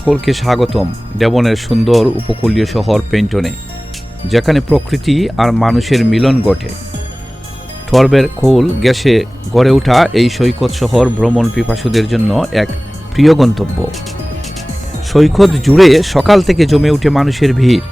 সকলকে স্বাগতম। ডেবনের সুন্দর উপকূলীয় শহর পেন্টনে, যেখানে প্রকৃতি আর মানুষের মিলন ঘটে। টর্বের খোল গ্যাসে গড়ে ওঠা এই সৈকত শহর ভ্রমণ পিপাসুদের জন্য এক প্রিয় গন্তব্য। সৈকত জুড়ে সকাল থেকে জমে ওঠে মানুষের ভিড়।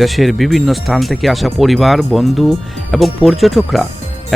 দেশের বিভিন্ন স্থান থেকে আসা পরিবার, বন্ধু এবং পর্যটকরা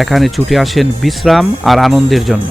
এখানে ছুটে আসেন বিশ্রাম আর আনন্দের জন্য।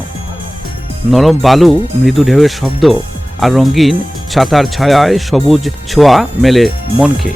নরম বালু, মৃদু ঢেউয়ের শব্দ আর রঙিন ছাতার ছায়ায় সবুজ ছোঁয়া মেলে মনকে।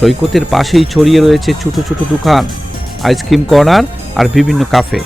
সৈকতের পাশেই ছড়িয়ে রয়েছে ছোট ছোট দোকান, আইসক্রিম কর্নার আর বিভিন্ন কাফে।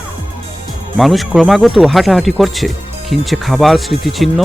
মানুষ ক্রমাগত হাঁটাহাঁটি করছে, কিনছে খাবার, স্মৃতিচিহ্ন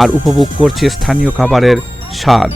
আর উপভোগ করছে স্থানীয় খাবারের স্বাদ।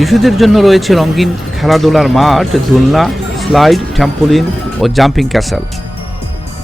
শিশুদের জন্য রয়েছে রঙিন খেলাধুলার মাঠ, দোলনা, স্লাইড ট্যাম্পোলিন ও জাম্পিং ক্যাসেল।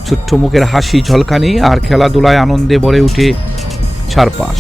ছোট্ট মুখের হাসি ঝলকানি আর খেলাধুলায় আনন্দে ভরে উঠে চারপাশ।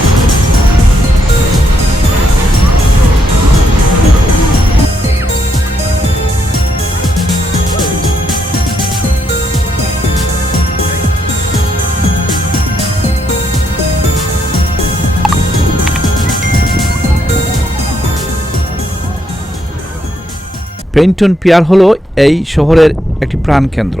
পেন্টন পিয়ার হলো এই শহরের একটি প্রাণকেন্দ্র।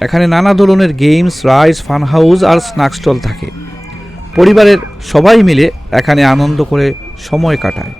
এখানে নানা ধরনের গেমস রাইস ফান হাউস আর স্ন্যাক স্টল থাকে। পরিবারের সবাই মিলে এখানে আনন্দ করে সময় কাটায়।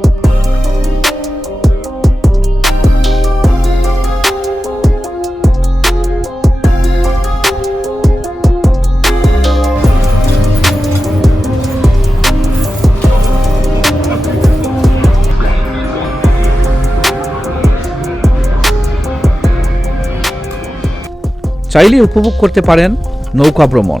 চাইলে উপভোগ করতে পারেন নৌকা ভ্রমণ,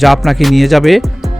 যা আপনাকে নিয়ে যাবে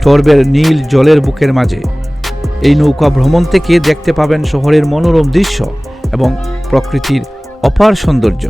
টর্বের নীল জলের বুকের মাঝে। এই নৌকা ভ্রমণ থেকে দেখতে পাবেন শহরের মনোরম দৃশ্য এবং প্রকৃতির অপার সৌন্দর্য।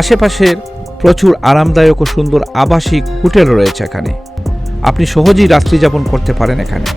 আশেপাশের প্রচুর আরামদায়ক ও সুন্দর আবাসিক হোটেল রয়েছে এখানে। আপনি সহজেই রাত্রি যাপন করতে পারেন এখানে,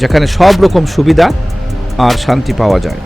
যেখানে সব রকম সুবিধা আর শান্তি পাওয়া যায়।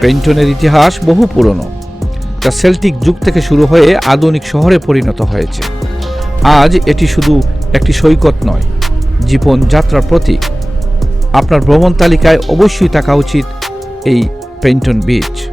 পেন্টনের ইতিহাস বহু পুরনো। যা সেল্টিক যুগ থেকে শুরু হয়ে আধুনিক শহরে পরিণত হয়েছে। আজ এটি শুধু একটি সৈকত নয়, জীবন যাত্রার প্রতীক। আপনার ভ্রমণ তালিকায় অবশ্যই থাকা উচিত এই পেন্টন বিচ।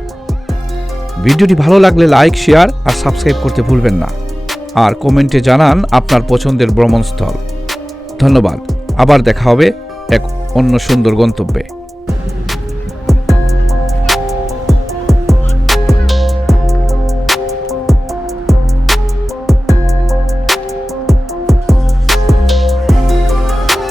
ভিডিওটি ভালো লাগলে লাইক, শেয়ার আর সাবস্ক্রাইব করতে ভুলবেন না। আর কমেন্টে জানান আপনার পছন্দের ভ্রমণস্থল। ধন্যবাদ। আবার দেখা হবে এক অন্য সুন্দর গন্তব্যে।